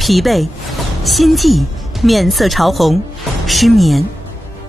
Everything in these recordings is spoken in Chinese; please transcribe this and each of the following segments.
疲惫、心悸、面色潮红、失眠，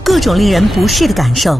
各种令人不适的感受。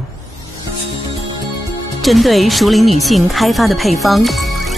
针对熟龄女性开发的配方，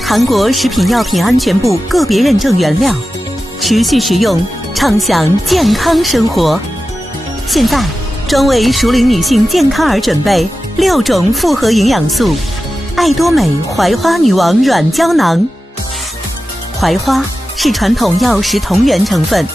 韩国食品药品安全部个别认证原料，持续食用，畅享健康生活。现在，专为熟龄女性健康而准备六种复合营养素，爱多美槐花女王软胶囊。槐花是传统药食同源成分，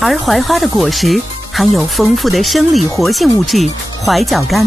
而槐花的果实含有丰富的生理活性物质槐角苷。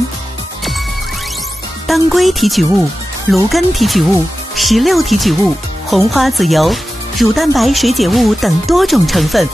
当归提取物、芦根提取物、石榴提取物、红花籽油、乳蛋白水解物等多种成分。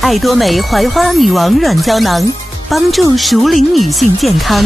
爱多美槐花女王软胶囊，帮助熟龄女性健康。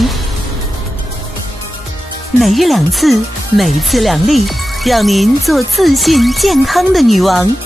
每日两次，每次两粒，让您做自信健康的女王。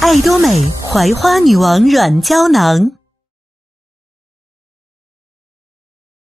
爱多美槐花女王软胶囊。